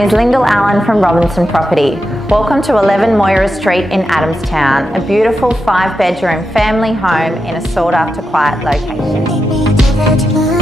is Lyndall Allen from Robinson Property. Welcome to 11 Moira Street in Adamstown, a beautiful five bedroom family home in a sought after quiet location.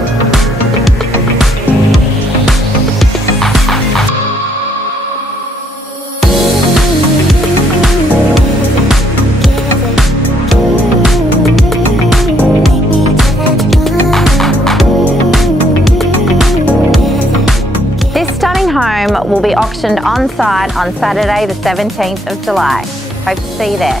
Stunning home will be auctioned on site on Saturday the 17th of July. Hope to see you there.